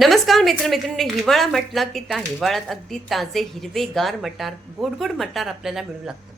नमस्कार मित्रमित्रांनी हिवाळा म्हटला की त्या हिवाळ्यात अगदी ताजे हिरवेगार मटार गोडगोड मटार आपल्याला मिळू लागतं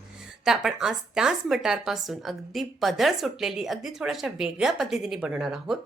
तर आपण आज त्याच मटारपासून अगदी पदळ सुटलेली अगदी थोड्याशा वेगळ्या पद्धतीने बनवणार आहोत.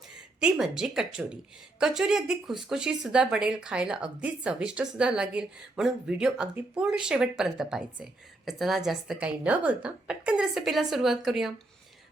ती म्हणजे कचोरी. कचोरी अगदी खुसखुशीतसुद्धा बनेल खायला अगदी चविष्टसुद्धा लागेल म्हणून व्हिडिओ अगदी पूर्ण शेवटपर्यंत पाहायचं आहे. तर चला जास्त काही न बोलता पटकन रेसिपीला सुरुवात करूया.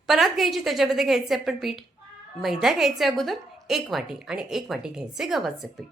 परात घ्यायची त्याच्यामध्ये घ्यायचे आपण पीठ. मैदा घ्यायचे अगोदर. एक वाटी आणि एक वाटी घ्यायचे गव्हाचं पीठ.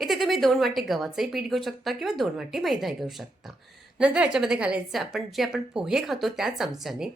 इथे तुम्ही दोन वाटी गव्हाचंही पीठ घेऊ शकता किंवा दोन वाटी मैदा घेऊ शकता. नंतर याच्यामध्ये घालायचं आपण जे आपण पोहे खातो त्या चमच्याने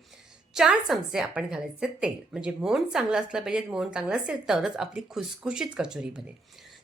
चार चमचे आपण घालायचे तेल. म्हणजे मोहन चांगलं असलं पाहिजे मोहन चांगलं असेल तरच आपली खुसखुशीत कचोरी बनेल.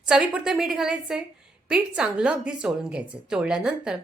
चवीपुरतं मीठ घालायचं आहे. पीठ चांगलं अगदी चोळून घ्यायचं. चोळल्यानंतर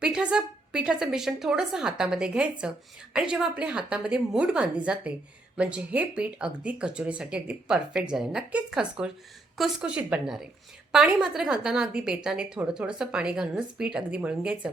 पिठाचं पिठाचं मिश्रण थोडंसं हातामध्ये घ्यायचं आणि जेव्हा आपल्या हातामध्ये मूठ बांधली जाते म्हणजे हे पीठ अगदी कचोरीसाठी अगदी परफेक्ट झालं नक्कीच खसखुश खुसखुशीत बनणार आहे. पाणी मात्र घालताना अगदी बेताने थोडं थोडंसं पाणी घालूनच पीठ अगदी मळून घ्यायचं.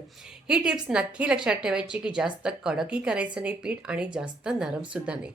ही टिप्स नक्की लक्षात ठेवायची की जास्त कडकही करायचं नाही पीठ आणि जास्त नरमसुद्धा नाही.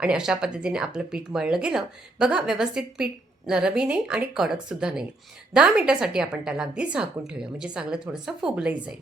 आणि अशा पद्धतीने आपलं पीठ मळलं गेलं बघा व्यवस्थित पीठ नरमही नाही आणि कडकसुद्धा नाही. दहा मिनटासाठी आपण त्याला अगदी झाकून ठेवूया म्हणजे चांगलं थोडंसं फुगलंही जाईल.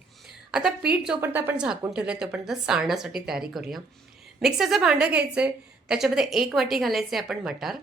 आता पीठ जोपर्यंत आपण झाकून ठेवलं तोपर्यंत सारण्यासाठी तयारी करूया. मिक्सरचं भांडं घ्यायचं आहे त्याच्यामध्ये एक वाटी घालायचे आपण मटार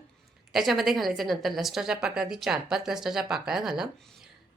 त्याच्यामध्ये घालायचं नंतर लसणाच्या पाकळ्या आधी चार पाच लसणाच्या पाकळ्या घाला.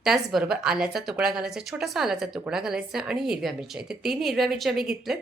त्याचबरोबर आल्याचा तुकडा घालायचा छोटासा आल्याचा तुकडा घालायचा आणि हिरव्या मिरच्या. इथे तीन हिरव्या मिरच्या मी घेतल्यात.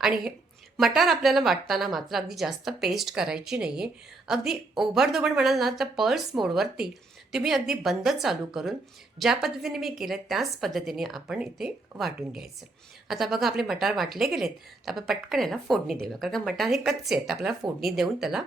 आणि हे मटार आपल्याला वाटताना मात्र अगदी जास्त पेस्ट करायची नाही आहे अगदी ओबडधोबड म्हणाल ना तर पर्स मोडवरती तुम्ही अगदी बंद चालू करून ज्या पद्धतीने मी केलं त्याच पद्धतीने आपण इथे वाटून घ्यायचं. आता बघा आपले मटार वाटले गेलेत तर आपण पटकन याला फोडणी देऊया कारण का मटार हे कच्चे आहेत आपल्याला फोडणी देऊन त्याला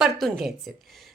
परतून घ्यायचे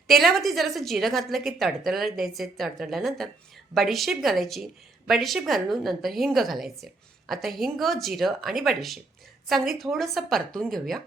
तेलावरती जरासं जिरं घातलं की तडतडायला द्यायचे तडतडल्यानंतर बडीशेप घालायची. बडीशेप घालून नंतर हिंग घालायचे आता हिंग जिरं आणि बडीशेप चांगली थोडंसं परतून घेऊया.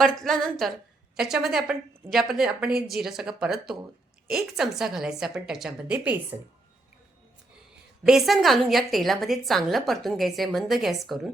परतल्यानंतर त्याच्यामध्ये आपण ज्या पद्धतीने आपण हे जिरं सगळं परततो एक चमचा घालायचा आपण त्याच्यामध्ये बेसन. बेसन घालून या तेलामध्ये चांगलं परतून घ्यायचं आहे मंद गॅस करून.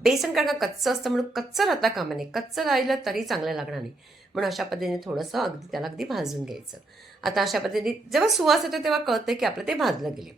बेसन कारण का कच्चं असतं म्हणून कच्चं राहता कामा नाही कच्चं राहिलं तरी चांगलं लागणार नाही. म्हणून अशा पद्धतीने थोडंसं अगदी त्याला अगदी भाजून घ्यायचं. आता अशा पद्धतीने जेव्हा सुवास येतो तेव्हा कळतं की आपलं ते भाजलं गेले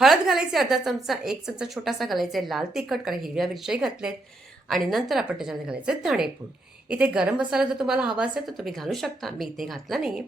हळद घालायची अर्धा चमचा एक चमचा छोटासा घालायचा आहे लाल तिखट कारण हिरव्या मिरच्याही घातल्यात. आणि नंतर आपण त्याच्यामध्ये घालायचं आहे धणेपूड. इथे गरम मसाला जर तुम्हाला हवा असेल तर तुम्ही घालू शकता. मी इथे घातला नाही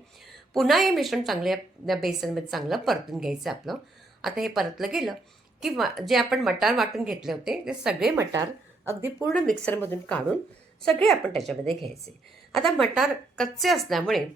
पुन्हा हे मिश्रण चांगल्या बेसनमध्ये चांगलं परतून घ्यायचं आपलं. आता हे परतलं गेलं की जे आपण मटार वाटून घेतले होते ते सगळे मटार अगदी पूर्ण मिक्सरमधून काढून सगळे आपण त्याच्यामध्ये घ्यायचे. आता मटार कच्चे असल्यामुळे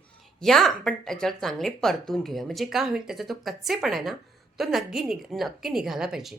या आपण त्याच्यावर चांगले परतून घेऊया. म्हणजे काय होईल त्याचा तो कच्चेपणा आहे ना तो नक्की निघ नक्की निघाला पाहिजे.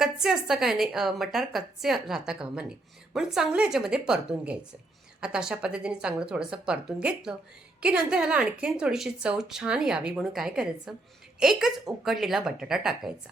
कच्चे असता काय नाही मटार कच्चे राहता कामा नये. म्हणून चांगलं याच्यामध्ये परतून घ्यायचं. आता अशा पद्धतीने चांगलं थोडंसं परतून घेतलं की नंतर ह्याला आणखीन थोडीशी चव छान यावी म्हणून काय करायचं? एकच उकडलेला बटाटा टाकायचा.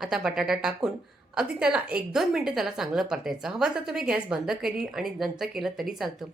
आता बटाटा टाकून अगदी त्याला एक दोन मिनटं त्याला चांगलं परतायचं. हवा तर तुम्ही गॅस बंद केली आणि नंतर केलं तरी चालतं.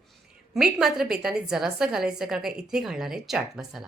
मीठ मात्र बेताने जरासं घालायचं कारण का इथे घालणार आहे चाट मसाला.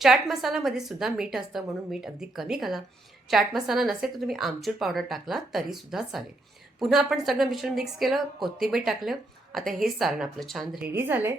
चाट मसाल्यामध्ये सुद्धा मीठ असतं म्हणून मीठ अगदी कमी घाला. चाट मसाला नसेल तर तुम्ही आमचूर पावडर टाकला तरीसुद्धा चालेल. पुन्हा आपण सगळं मिश्रण मिक्स केलं कोथिंबीर टाकलं. आता हे सारण आपलं छान रेडी झालं आहे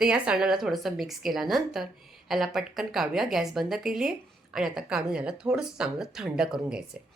तर या सारणाला थोडंसं मिक्स केल्यानंतर ह्याला पटकन काढूया. गॅस बंद केली आहे आणि आता काढून याला थोडंसं चांगलं थंड करून घ्यायचं आहे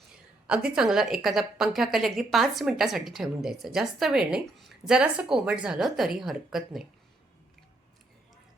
अगदी चांगलं एखादा पंख्याखाली अगदी पाच मिनटासाठी ठेवून द्यायचं. जास्त वेळ नाही. जरासं कोमट झालं तरी हरकत नाही.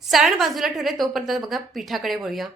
सारण बाजूला ठेवले तोपर्यंत बघा पिठाकडे वळूया.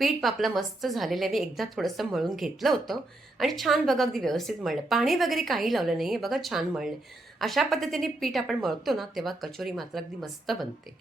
पीठ आपलं मस्त झालेलं आहे. मी एकदा थोडंसं मळून घेतलं होतं आणि छान बघा अगदी व्यवस्थित मळलं. पाणी वगैरे काही लावलं नाही आहे बघा छान मळलं. अशा पद्धतीने पीठ आपण मळतो ना तेव्हा कचोरी मात्र अगदी मस्त बनते.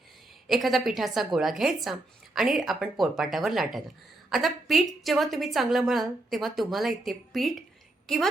एखादा पिठाचा गोळा घ्यायचा आणि आपण पोळपाटावर लाटायचा. आता पीठ जेव्हा तुम्ही चांगलं मळाल तेव्हा तुम्हाला इथे पीठ किंवा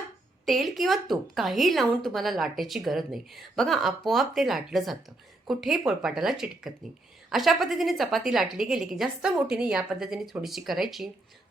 तेल किंवा तूप काही लावून तुम्हाला लाटायची गरज नाही. बघा आपोआप ते लाटलं जातं. कुठेही पोळपाटाला चिटकत नाही. अशा पद्धतीने चपाती लाटली गेली की जास्त मोठीने या पद्धतीने थोडीशी करायची.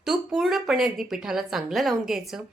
तूप पूर्णपणे अगदी पिठाला चांगलं लावून घ्यायचं.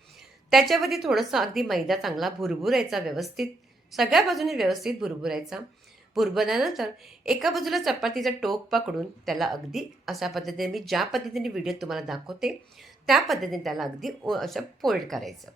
त्याच्यावरती थोडंसं अगदी मैदा चांगला भुरभुरायचा व्यवस्थित. सगळ्या बाजूने व्यवस्थित भुरभुरायचा. भुरभरल्यानंतर एका बाजूला चपातीचा टोक पकडून त्याला अगदी अशा पद्धतीने मी ज्या पद्धतीने व्हिडिओ तुम्हाला दाखवते त्या पद्धतीने त्याला अगदी असं फोल्ड करायचं.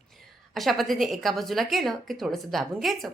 अशा पद्धतीने एका बाजूला केलं की थोडंसं दाबून घ्यायचं.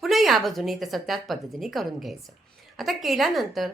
पुन्हा या बाजूने तसं त्याच पद्धतीने करून घ्यायचं. आता केल्यानंतर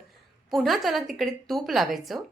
पुन्हा त्याला तिकडे तूप लावायचं.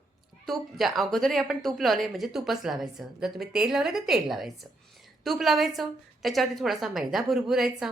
तूप ज्या अगोदरही आपण तूप लावले म्हणजे तूपच लावायचं. जर तुम्ही तेल लावलं तर तेल लावायचं. तूप लावायचं. त्याच्यावरती थोडासा मैदा भुरभुरायचा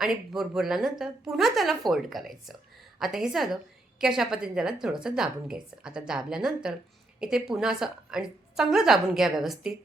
आणि भुरभुरल्यानंतर पुन्हा त्याला फोल्ड करायचं. आता हे झालं की अशा पद्धतीने त्याला थोडंसं दाबून घ्यायचं. आता दाबल्यानंतर इथे पुन्हा असं आणि चांगलं दाबून घ्या व्यवस्थित.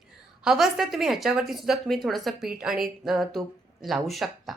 हवं असतं तुम्ही ह्याच्यावरती सुद्धा तुम्ही थोडंसं पीठ आणि तूप लावू शकता.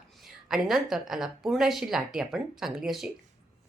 आणि नंतर याला पूर्ण अशी लाटी आपण चांगली अशी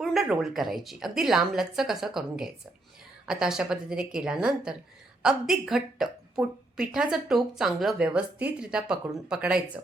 पूर्ण रोल करायची. अगदी लांब लचक असं करून घ्यायचं. आता अशा पद्धतीने केल्यानंतर अगदी घट्ट पु पिठाचं टोक चांगलं व्यवस्थितरित्या पकडून पकडायचं.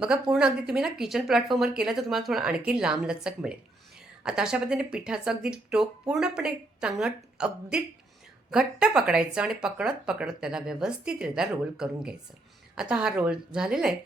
बघा पूर्ण अगदी तुम्ही ना किचन प्लॅटफॉर्मवर केलं तर तुम्हाला थोडं आणखी लांब लचक मिळेल. आता अशा पद्धतीने पिठाचं अगदी टोक पूर्णपणे चांगलं अगदी घट्ट पकडायचं आणि पकडत पकडत त्याला व्यवस्थितरित्या रोल करून घ्यायचं. आता हा रोल झालेला आहे.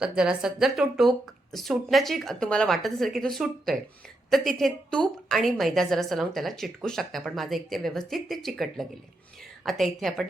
तर जरासा जर तो टोक सुटण्याची तुम्हाला वाटत असेल की तो सुटतोय तर तिथे तूप आणि मैदा जरासं लावून त्याला चिटकू शकता. पण माझं एक ते व्यवस्थित ते चिकटलं गेले आता इथे आपण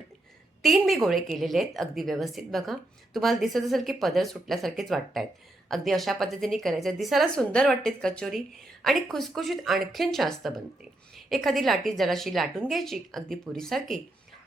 तीन मी गोळे केलेले आहेत अगदी व्यवस्थित बघा. तुम्हाला दिसत असेल की पदर सुटल्यासारखेच वाटत आहेत अगदी अशा पद्धतीने करायचं दिसायला सुंदर वाटते कचोरी आणि खुसखुशीत आणखीन जास्त बनते. एखादी लाटी जराशी लाटून घ्यायची अगदी पुरीसारखी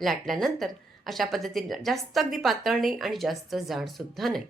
लाटल्यानंतर अशा पद्धतीने जास्त अगदी पातळ नाही आणि जास्त जाडसुद्धा नाही.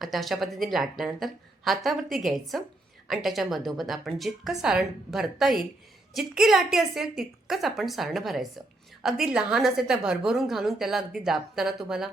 आता अशा पद्धतीने लाटल्यानंतर हातावरती घ्यायचं आणि त्याच्या मधोमध आपण जितकं सारण भरता येईल जितकी लाटी असेल तितकंच आपण सारण भरायचं. अगदी लहान असेल तर भरभरून घालून त्याला अगदी दाबताना तुम्हाला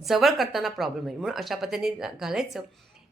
जवळ करताना प्रॉब्लेम येईल म्हणून अशा पद्धतीने घालायचं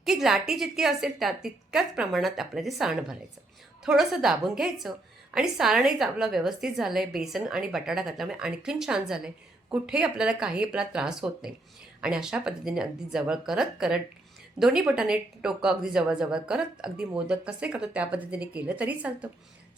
की लाटी जितकी असेल त्या तितक्याच प्रमाणात आपल्याला ते सारण भरायचं. थोडंसं दाबून घ्यायचं आणि सारणही आपलं व्यवस्थित झालं आहे बेसन आणि बटाटा घातल्यामुळे आणखीन छान झालं आहे कुठेही आपल्याला काही आपला त्रास होत नाही. आणि अशा पद्धतीने अगदी जवळ करत करत दोन्ही बोटाने टोकं अगदी जवळजवळ करत अगदी मोदक कसे करतो त्या पद्धतीने केलं तरी चालतं.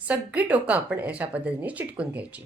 सगळी टोकं आपण अशा पद्धतीने चिटकून घ्यायची.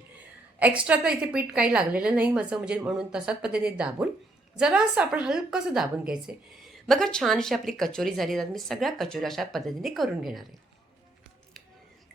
एक्स्ट्रा तर इथे पीठ काही लागलेलं नाही माझं म्हणजे म्हणून तशाच पद्धतीने दाबून जरासं आपण हलकंसं दाबून घ्यायचे. बघा छान अशी आपली कचोरी झाली तर मी सगळ्या कचोऱ्या अशा पद्धतीने करून घेणार आहे.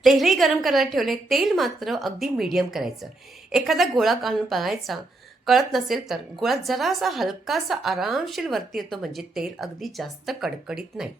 तेलही गरम करायला ठेवले तेल मात्र अगदी मीडियम करायचं. एखादा गोळा काढून पाहायचा कळत नसेल तर गुळात जरासा हलकासा आरामशीर वरती येतो म्हणजे तेल अगदी जास्त कडकडीत नाही.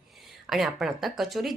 आणि आपण आता कचोरी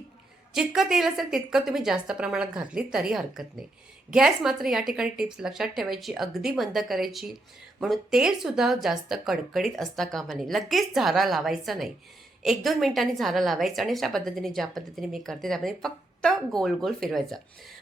जितकं तेल असेल तितकं तुम्ही जास्त प्रमाणात घातली तरी हरकत नाही. गॅस मात्र या ठिकाणी टिप्स लक्षात ठेवायची अगदी बंद करायची. म्हणून तेलसुद्धा जास्त कडकडीत असता कामा नये. लगेच झारा लावायचा नाही. एक दोन मिनिटांनी झारा लावायचा आणि अशा पद्धतीने ज्या पद्धतीने मी करते त्यामध्ये फक्त फक्त गोल गोल फिरवायचा.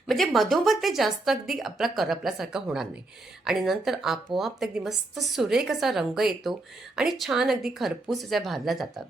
म्हणजे मधोमध ते जास्त अगदी आपला करपल्यासारखा होणार नाही. आणि नंतर आपोआप ते अगदी मस्त सुरेख असा रंग येतो आणि छान अगदी खरपूस त्या भाजल्या जातात.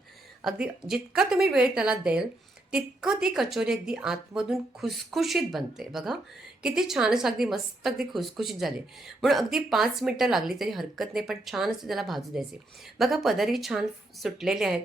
अगदी जितका तुम्ही वेळ त्याला द्याल तितकं ती कचोरी अगदी आतमधून खुसखुशीत बनते. बघा किती छान असं अगदी मस्त अगदी खुसखुशीत झाले. म्हणून अगदी पाच मिनटं लागली तरी हरकत नाही पण छान असं त्याला भाजू द्यायचे. बघा पदरही छान सुटलेले आहेत.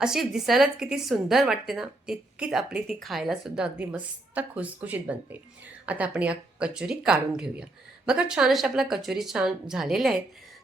अशी दिसायलाच किती सुंदर वाटते ना तितकीच आपली ती खायलासुद्धा अगदी मस्त खुसखुशीत बनते. आता आपण या कचोरी काढून घेऊया. बघा छान अशा आपल्या कचोरी छान झालेल्या आहेत.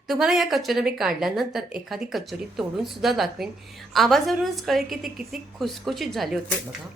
तुम्हाला या कचोऱ्या मी काढल्यानंतर एखादी कचोरी तोडूनसुद्धा दाखवेन. आवाजावरूनच कळेल की ती किती खुसखुशीत झाली होते. बघा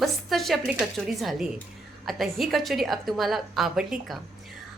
मस्त अशी आपली कचोरी झाली. आहे आता ही कचोरी आप- तुम्हाला आवडली का?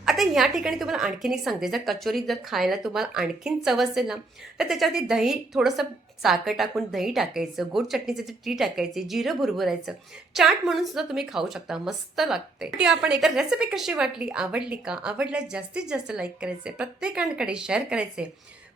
आता या ठिकाणी तुम्हाला आणखीन एक सांगते. जर कचोरी जर खायला तुम्हाला आणखीन चव असेल ना तर त्याच्यावरती दही थोडंसं साखर टाकून दही टाकायचं गोड चटणीचं ते टी टाकायचे जिरं भुरभुरायचं. चाट म्हणून सुद्धा तुम्ही खाऊ शकता मस्त लागते. ती आपण एकदा रेसिपी कशी वाटली आवडली का? आवडल्यास जास्तीत जास्त लाईक करायचे प्रत्येकांकडे शेअर करायचे.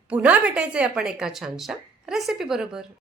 पुन्हा भेटायचे आपण एका छानशा रेसिपी बरोबर.